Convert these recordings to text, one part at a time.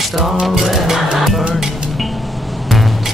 The rest already burning.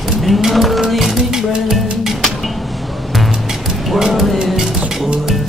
The new unbelieving bread. World is wood.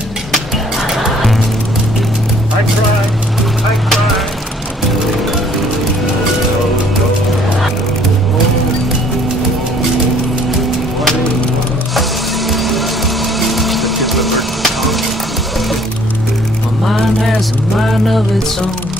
I tried. I tried. My mind has a mind of its own.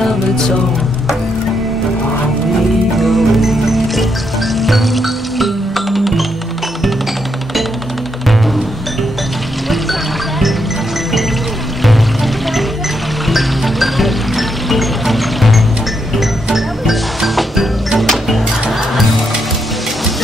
Of its own. On we go.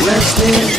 West is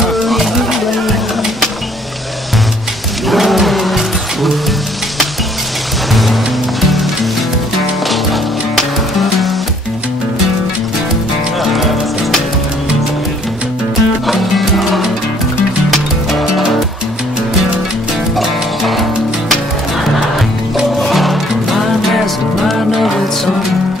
mind of its own.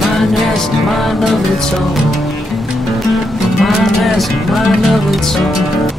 Mine has a mind of its own. Mine has a mind of its own.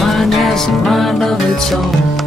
Mine has a mind of its own.